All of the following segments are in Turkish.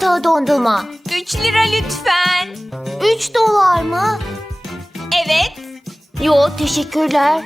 yumurta dondurma. 3 lira lütfen. 3 dolar mı? Evet. Yo teşekkürler.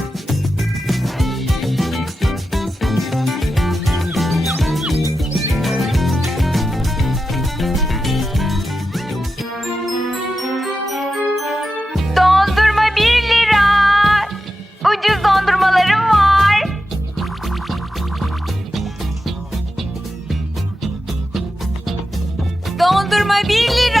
Dondurma 1 lira.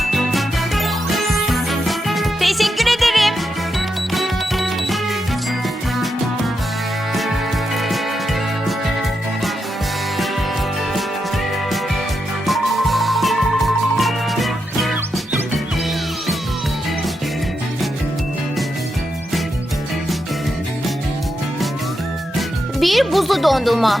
buzlu dondurma.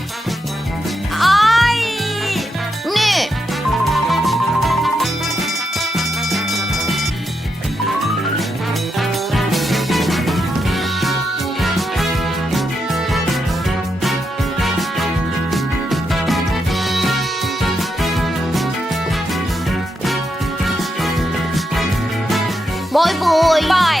vui Bye.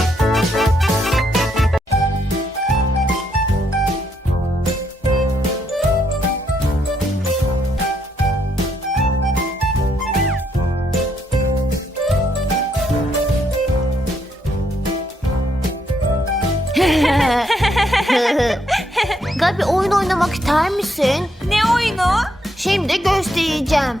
Gabi oyun oynamak ister misin? Ne oyunu? Şimdi göstereceğim.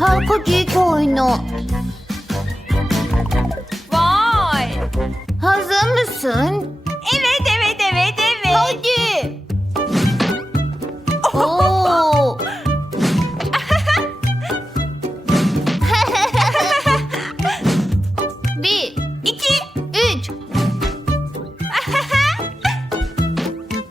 Harika geyik oyunu.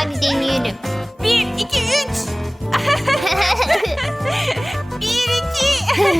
Hadi deneyelim. Bir, iki, üç. bir, iki.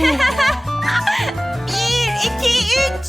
bir, iki, üç.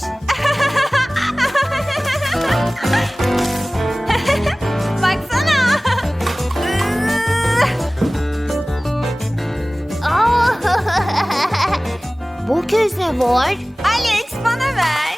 Baksana. Bu kez ne var? Alex bana ver.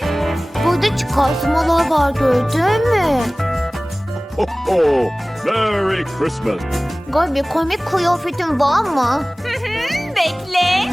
Burada çıkartmalar var gördün mü? Ho, ho. Merry Christmas! Gabi komik kıyafetin var mı? Hı hı, Bekle.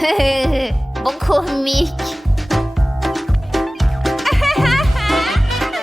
Bu komik.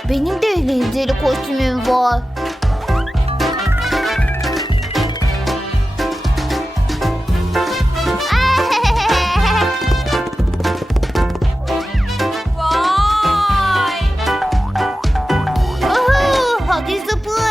Benim de eğlenceli kostümüm var.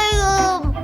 Zıplayalım.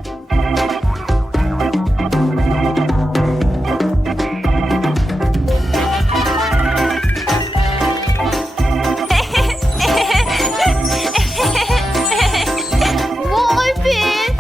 Vay be.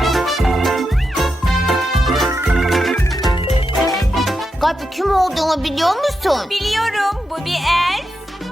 Gabi kim olduğunu biliyor musun? Biliyorum bu bir el.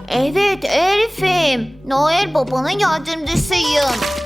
Evet Elif'im. Noel babanın yardımcısıyım.